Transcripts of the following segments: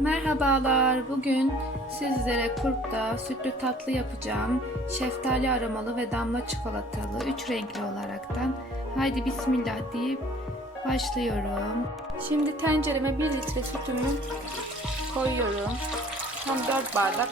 Merhabalar. Bugün sizlere kurpta sütlü tatlı yapacağım. Şeftali aromalı ve damla çikolatalı 3 renkli olaraktan. Haydi bismillah deyip başlıyorum. Şimdi tencereme 1 litre sütümü koyuyorum. Tam 4 bardak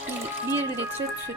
1 litre süt.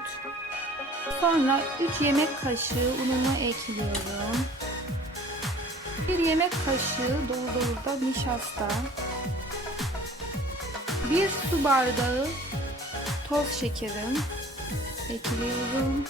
Sonra 3 yemek kaşığı unumu ekliyorum. 1 yemek kaşığı dolu dolu da nişasta. 1 su bardağı toz şekerim ekliyorum.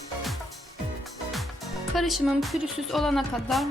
Karışımım pürüzsüz olana kadar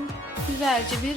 güzelce bir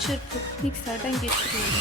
çırpıp mikserden geçiriyorum.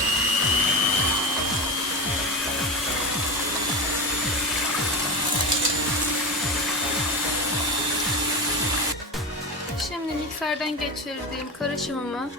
Şimdi mikserden geçirdiğim karışımımı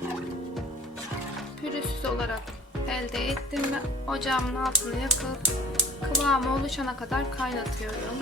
pürüzsüz olarak elde ettim ve ocağımın altını yakıp kıvamı oluşana kadar kaynatıyorum.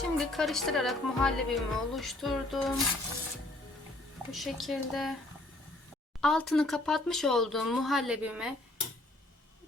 Şimdi karıştırarak muhallebimi oluşturdum. Bu şekilde. Altını kapatmış olduğum muhallebime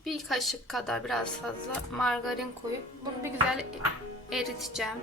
bir kaşık kadar biraz fazla margarin koyup bunu bir güzel eriteceğim.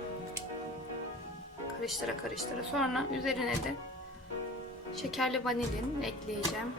Karıştıra karıştıra. Sonra üzerine de şekerli vanilin ekleyeceğim.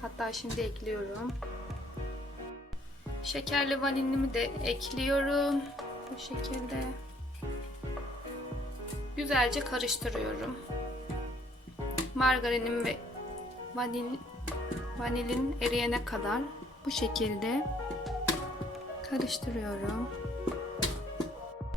Hatta şimdi ekliyorum. Şekerli vanilimi de ekliyorum. Bu şekilde. Güzelce karıştırıyorum. Margarinim ve vanil, vanilin eriyene kadar bu şekilde karıştırıyorum.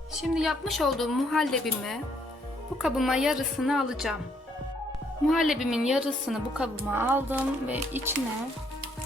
Şimdi yapmış olduğum muhallebimi bu kabıma yarısını alacağım. Muhallebimin yarısını bu kabıma aldım ve içine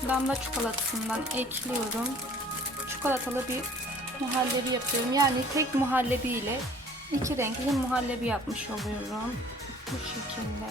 damla çikolatasından ekliyorum. Çikolatalı bir muhallebi yapıyorum. Yani tek muhallebi ile iki renkli muhallebi yapmış oluyorum. Bu şekilde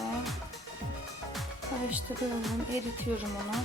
karıştırıyorum, eritiyorum onu.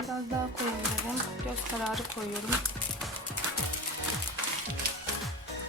Biraz daha koyuyorum. Göz kararı koyuyorum.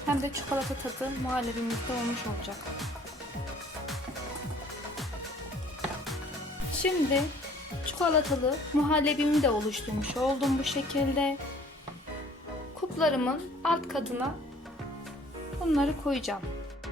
Hem de çikolata tadı muhallebimizde olmuş olacak. Şimdi çikolatalı muhallebimi de oluşturmuş oldum bu şekilde. Kuplarımın alt katına bunları koyacağım.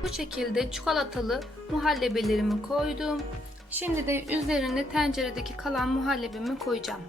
Bu şekilde çikolatalı muhallebilerimi koydum. Şimdi de üzerine tenceredeki kalan muhallebimi koyacağım.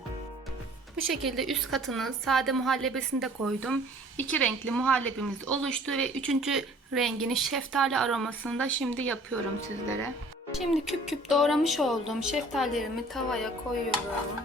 Bu şekilde üst katını sade muhallebesini de koydum. İki renkli muhallebimiz oluştu ve üçüncü rengini şeftali aromasını da şimdi yapıyorum sizlere. Şimdi küp küp doğramış olduğum şeftalilerimi tavaya koyuyorum.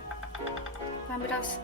Ben biraz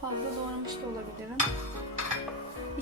fazla doğramış da olabilirim.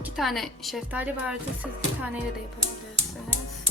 İki tane şeftali vardı. Siz bir taneyle de yapabilirsiniz.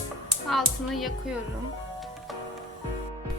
Altını yakıyorum.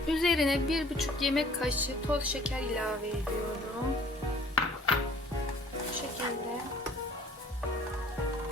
Üzerine bir buçuk yemek kaşığı toz şeker ilave ediyorum. Bu şekilde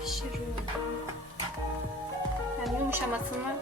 pişiriyorum. Yani yumuşamasını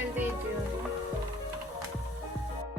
elde ediyorum.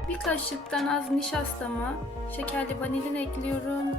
Bir kaşıktan az nişastamı şekerli vanilin ekliyorum.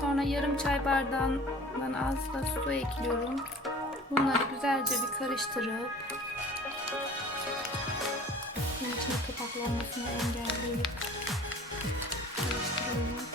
Sonra yarım çay bardağından az da su ekliyorum. Bunları güzelce bir karıştırıp içine kapaklanmasını engelleyip karıştırıyorum.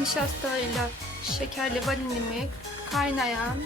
Nişastayla şekerli vanilimi kaynayan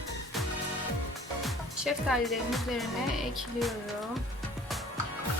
şeftalilerin üzerine ekliyorum.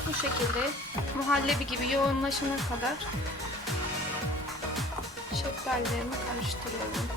Bu şekilde muhallebi gibi yoğunlaşana kadar şeftalilerimi karıştırıyorum.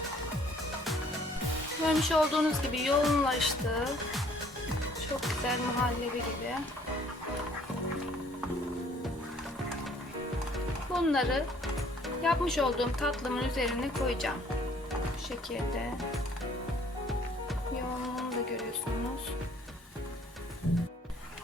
Görmüş olduğunuz gibi yoğunlaştı. Çok güzel muhallebi gibi. Bunları yapmış olduğum tatlımın üzerine koyacağım. Bu şekilde. Görüyorsunuz.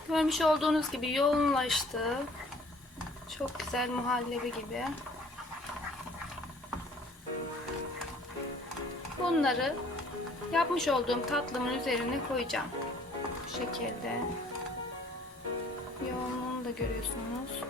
Görmüş olduğunuz gibi yoğunlaştı. Çok güzel muhallebi gibi. Bunları yapmış olduğum tatlımın üzerine koyacağım. Bu şekilde. Yoğunluğunu da görüyorsunuz.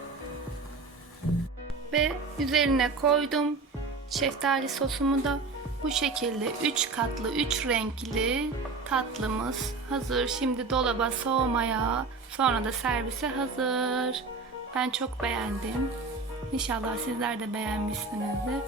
Ve üzerine koydum. Şeftali sosumu da bu şekilde 3 katlı 3 renkli tatlımız hazır. Şimdi dolaba soğumaya Sonra da servise hazır. Ben çok beğendim. İnşallah sizler de beğenmişsinizdir.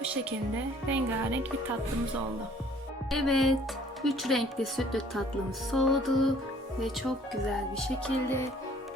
Bu şekilde rengarenk bir tatlımız oldu. Evet, üç renkli sütlü tatlımız soğudu ve çok güzel bir şekilde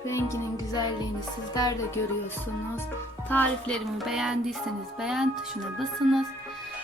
renginin güzelliğini sizler de görüyorsunuz. Tariflerimi beğendiyseniz beğen tuşuna basınız.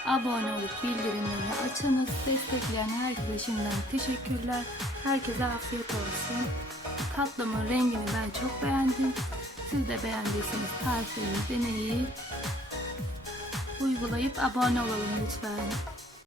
Abone olup bildirimleri açınız. Destekleyen herkese şimdiden teşekkürler. Herkese afiyet olsun. Tatlımın rengini ben çok beğendim. Siz de beğendiyseniz tariflerimi deneyip uygulayıp abone olalım lütfen.